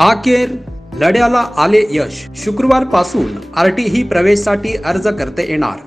अखेर लढ्याला आले यश. शुक्रवारपासून आर टी ही प्रवेशसाठी अर्ज करता येणार.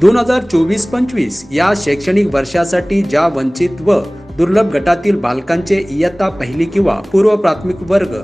दोन हजार चोवीस पंचवीस या शैक्षणिक वर्षासाठी ज्या वंचित व दुर्लभ गटातील बालकांचे इयत्ता पहिली किंवा पूर्व प्राथमिक वर्ग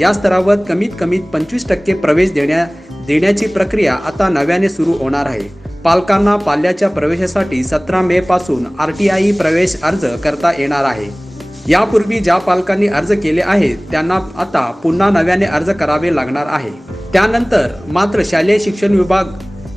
या स्तरावर कमीत कमी पंचवीस टक्के प्रवेश देण्या देण्याची प्रक्रिया आता नव्याने सुरू होणार आहे. पालकांना पाल्याच्या प्रवेशासाठी सतरा मे पासून आर टी आय प्रवेश अर्ज करता येणार आहे. यापूर्वी ज्या पालकांनी अर्ज केले आहेत त्यांना आता पुन्हा नव्याने अर्ज करावे लागणार आहे. त्यानंतर मात्र शालेय शिक्षण विभाग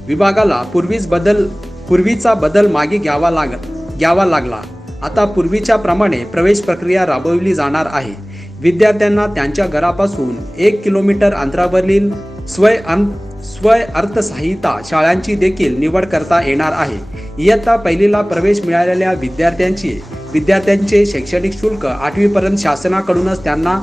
विभागाला पूर्वीच बदल पूर्वीचा बदल मागे घ्यावा लाग घ्यावा लागला. आता पूर्वीच्या प्रमाणे प्रवेश प्रक्रिया राबवली जाणार आहे. विद्यार्थ्यांना त्यांच्या घरापासून एक किलोमीटर अंतरावरील स्वय अं स्वय अर्थसंहिता शाळांची देखील निवड करता येणार आहे. इयत्ता पहिलीला प्रवेश मिळालेल्या विद्यार्थ्यांची विद्यार्थ्यांचे शैक्षणिक शुल्क आठवीपर्यंत शासनाकडूनच त्यांना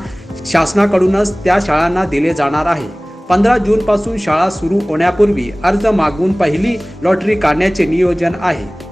शासनाकडूनच त्या शाळांना दिले जाणार आहे. पंधरा जूनपासून शाळा सुरू होण्यापूर्वी अर्ज मागवून पहिली लॉटरी काढण्याचे नियोजन आहे.